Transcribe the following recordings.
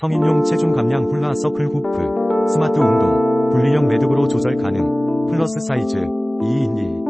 성인용 체중 감량 훌라 서클 후프 스마트 운동 분리형 매듭으로 조절 가능 플러스 사이즈 2인 1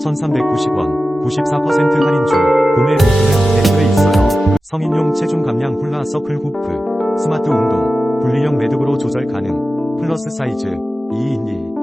1390원 94% 할인 중 구매 링크는 댓글에 있어요. 성인용 체중 감량 훌라 서클 후프 스마트 운동 분리형 매듭으로 조절 가능 플러스 사이즈 2인 1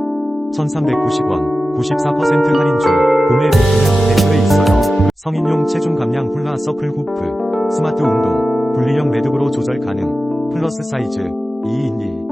1390원 94% 할인 중 구매 링크는 댓글에 있어요. 성인용 체중 감량 훌라 서클 후프 스마트 운동 분리형 매듭으로 조절 가능 플러스 사이즈 2인 1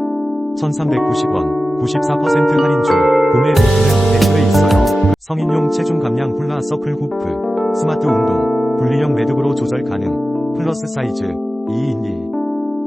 1390원 94% 할인 중 구매 링크는 댓글에 있어요. 성인용 체중 감량 훌라 서클 후프 스마트 운동 분리형 매듭으로 조절 가능. 플러스 사이즈 2인 1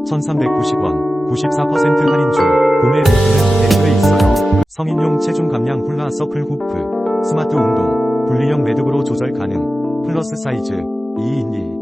1390원 94% 할인 중 구매 링크는 댓글에 있어요. 성인용 체중 감량 훌라 서클 후프 스마트 운동 분리형 매듭으로 조절 가능. 플러스 사이즈 2인 1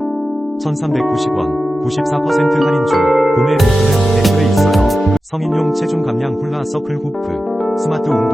1390원 94% 할인 중 구매 링크는 댓글에 있어요. 성인용 체중 감량 훌라 서클 후프 스마트 운동